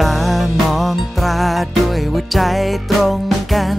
ตามองตราด้วยหัวใจตรงกัน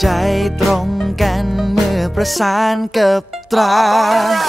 ใจตรงกันเมื่อประสานกับตรา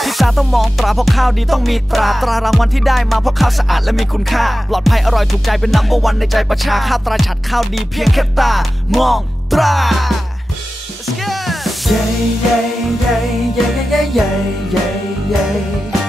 ที่ตาต้องมองตราเพราะข้าวดีต้องมีตราตรารางวัลที่ได้มาเพราะข้าวสะอาดและมีคุณค่าปลอดภัยอร่อยถูกใจเป็นนัมประวันในใจประชาข้าวตราฉัดข้าวดีเพียงแค่ตามองตราใหญ่ใหญ่ใหญ่ใหญ่ใหญ่ใหญ่ใหญ่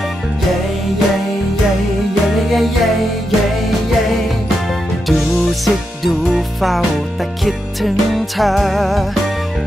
สิดูเฝ้าแต่คิดถึงเธอ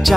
ใจ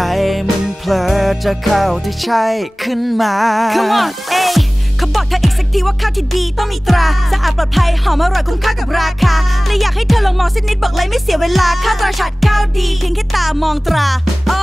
มันเพลอจะเข้าที่ใช่ขึ้นมา Come on เอ้ยเขาบอกเธออีกสักทีว่าข้าวที่ดีต้องมีตรา สะอาดปลอดภัยหอมอร่อยคุ้มค่ากับราคาเลยอยากให้เธอลองมองสักนิดบอกเลยไม่เสียเวลาข้าวตราฉัดข้าวดี เพียงแค่ตามองตรา โอ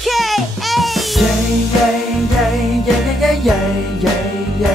เคเอ้ยเย้เย้เย้เย้เย้เย้เย้เย้เย้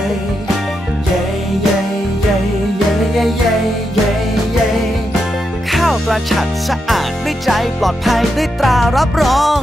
เย้เย้ กระฉัดสะอาดด้ใจปลอดภัยได้ตรารับรอง